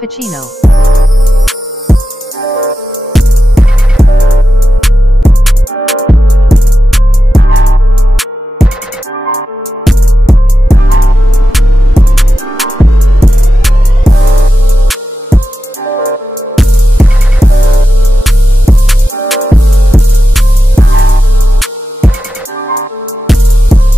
Pacino.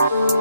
Bye.